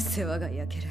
世話が焼ける。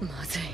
まずい。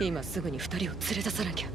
今すぐに二人を連れ出さなきゃ。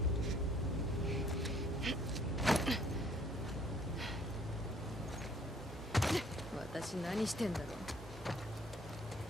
私何してんだろう。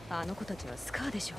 あの子たちはスカーでしょ。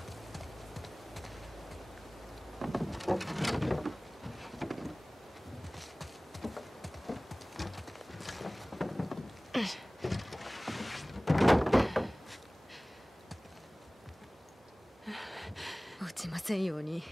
落ちませんように。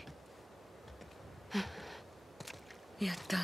やった。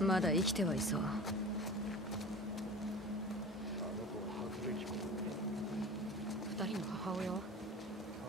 まだ生きてはいそうあの子を吐くべきも二人の母親は？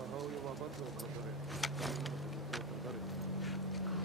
母親は罰を課されか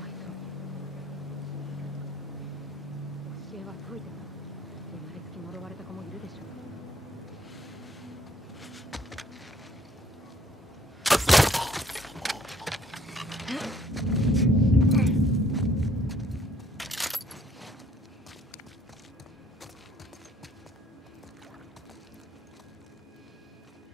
わいそうに教えは解いてた生まれつき呪われた子もいるでしょう。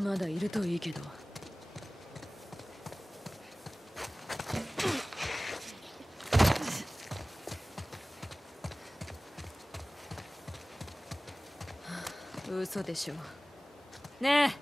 まだいるといいけど。嘘でしょ。ね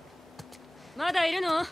えまだいるの？入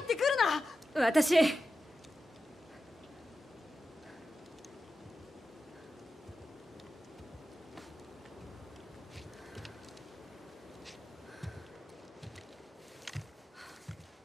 ってくるな！私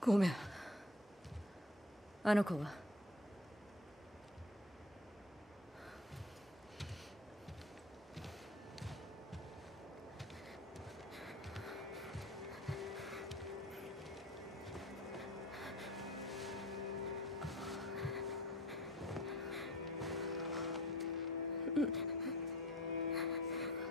ごめんあの子は？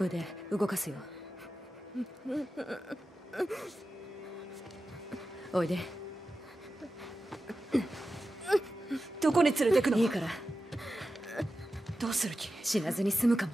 腕動かすよ。おいで。どこに連れてくの？いいから。どうする気？死なずに済むかも。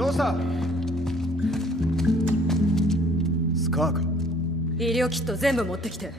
どうした？スカーか医療キット全部持ってきて。あ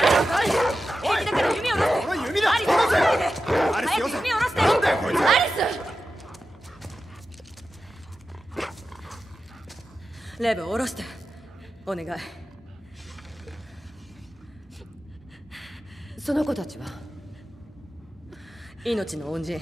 れだはいだから弓を下ろして弓だアリス下ろせアリスよせ。弓下ろして。なんだよこいつアリス。レブを下ろして。お願い。その子たちは？命の恩人。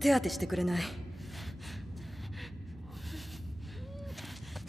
手当てしてくれない？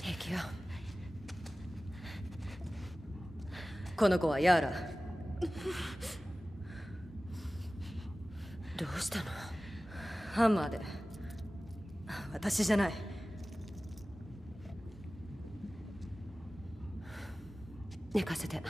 平気よ。この子はヤーラ。どうしたの？ハンマーで。私じゃない。寝かせて。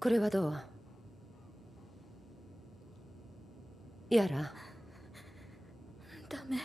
これはどう？やら？ダメ。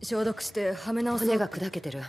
消毒してはめ直そう骨が砕けてる。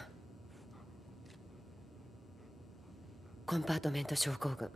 コンパートメント症候群。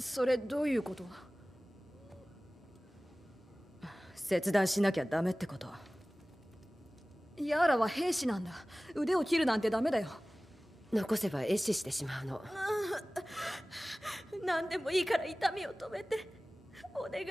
それどういうこと？切断しなきゃダメってこと？ヤーラは兵士なんだ。腕を切るなんてダメだよ。残せば壊死してしまうの何でもいいから痛みを止めて。お願い。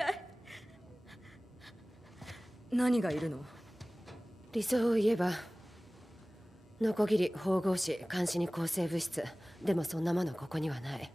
何がいるの？理想を言えばノコギリ縫合紙監視に抗生物質。でもそんなものここにはない。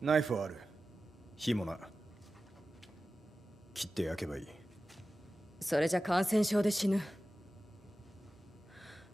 ナイフはある。火もな。切って焼けばいい。それじゃ感染症で死ぬ。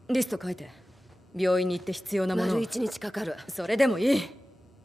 リスト書いて。病院に行って必要なものを。丸一日かかる。それでもいい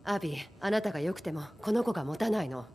アビーあなたが良くてもこの子が持たないの。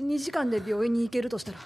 2時間で病院に行けるとしたら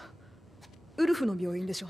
ウルフの病院でしょ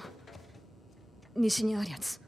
西にあるやつ。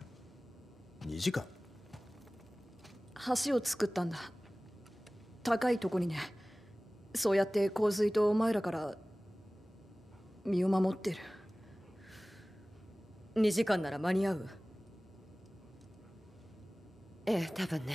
2時間？橋を作ったんだ。高いとこにね。そうやって洪水とお前らから身を守ってる。2時間なら間に合う？ええ多分ね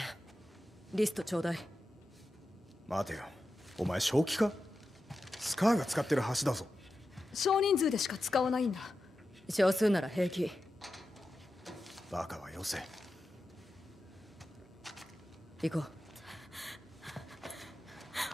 リストちょうだい。待てよ。お前正気か？スカーが使ってる橋だぞ。少人数でしか使わないんだ。少数なら平気。バカはよせ。行こ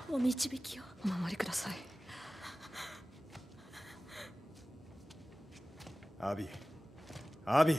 う。お導きを。お守りください。アビ。アビ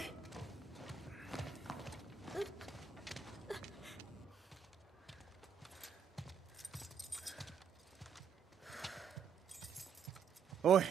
おい。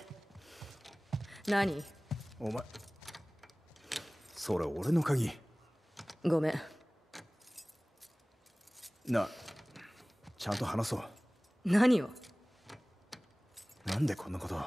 何？お前。それ俺の鍵。ごめん。なちゃんと話そう。何を？なんでこんなこと？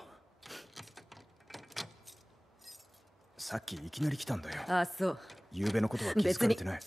さっきいきなり来たんだよ。あそう。昨べのことは気づかれてない。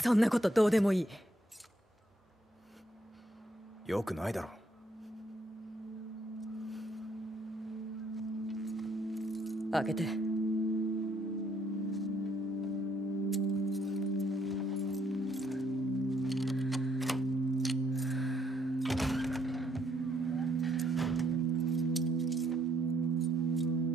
そんなことどうでもいい。よくないだろ開けて。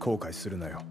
後悔するなよ。